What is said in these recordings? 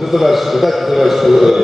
Ви завершите, дайте завершити.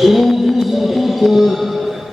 Шановні друзі, тут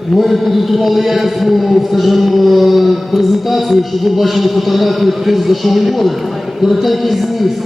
ми підготували якісну, скажімо, презентацію, щоб ви бачили фотографії, хто за що говорить. Коротенький зміст.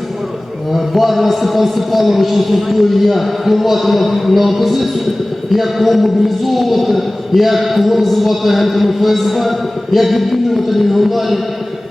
Барна Степан Степанович інструктує, як впливати на, на опозицію, як кого мобілізовувати, як кого називати агентами ФСБ, як відмінювати регіоналів,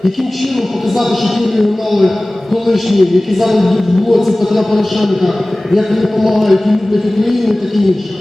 яким чином показати, що ті регіонали колишні, які зараз в блоці Петра Порошенка, як вони допомагають і люблять Україну і таке інше.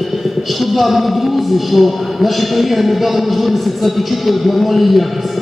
Шкода мені, друзі, що наші колеги не дали можливості це почути в нормальній якості.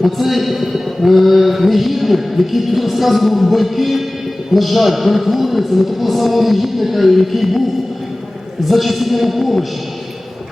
Оцей е, негідник, який тут розказував байки, на жаль, перетворюється на такого самого негідника, який був за часів Януковича.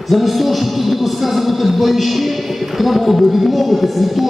Замість того, щоб тут розказувати баячки, треба було б відмовитися від того,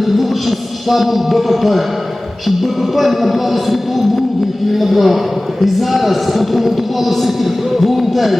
в- перед виборчим штабом БПП, щоб БПП не набрали собі того бруду, який він набрав. І зараз компрометували всіх тих волонтерів,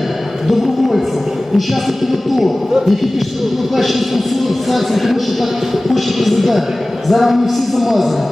добровольців, учасників АТО, які пішли до першим серцем, тому що так хоче президент. Зараз вони всі замазані.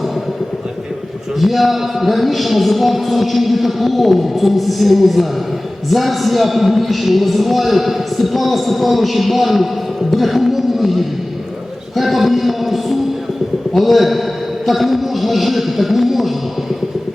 Я раніше називав цього чоловіка клоуном в цьому сесійному залі. Зараз я публічно називаю Степана Степановича Барну брехуном і негідником. Хай у суд, але так не можна жити, так не можна.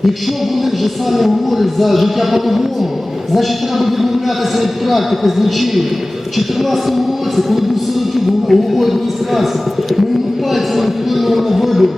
Якщо вони вже самі говорять за життя по-новому, значить треба відмовлятися від практики злочинів. В 2014 році, коли був Сиротюк головою адміністрації, ми не вплинули на вибори.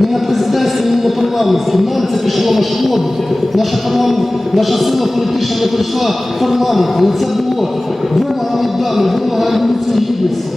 Ні на президентські, ні на парламентські. Нам це пішло на шкоду. Наша, парламент, наша сила політична не прийшла в парламент, але це було вимога Майдану, вимога революції гідності.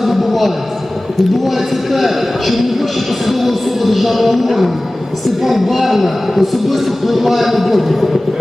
Що відбувається? Відбувається те, що найвища посадова особа державного органу Степан Барна особисто впливає на вибори.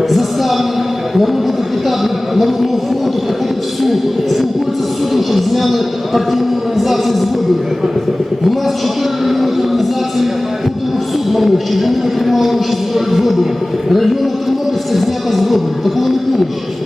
Заставний народний депутат Народного фронту приходить в суд, спілкується з судом, щоб зняли партійні організації з виборів. У нас чотири районні організації подали в суд на них, щоб вони не приймали участь в виборах. Районна Тернопільська знята з виборів. Такого не було ще.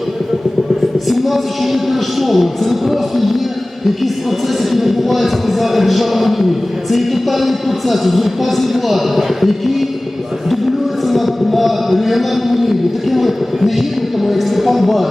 17 чоловік арештовано. Це не просто є якийсь процес, який відбувається на за- державному рівні. Це і тотальний процес узурпації влади, який дублюється на, на регіональному рівні такими негідниками, як Степан Бар.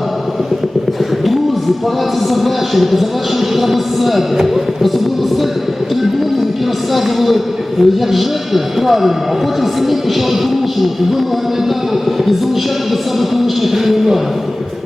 Друзі, пора це завершувати. Завершувати треба з себе. Особливо з тих трибунів, які розказували, е, як жити правильно, а потім самі почали порушувати вимоги Майдану і залучати до себе колишніх регіоналів.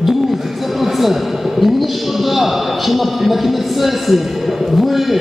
Друзі, це про це. І мені шкода, що на, на кінець сесії ви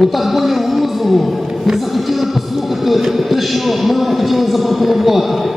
отак боягузливо не захотіли послухати те, що ми вам хотіли запропонувати.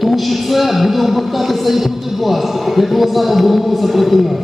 Тому що це буде обертатися і проти вас, як воно зараз обернулося проти нас.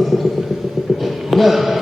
Дякую.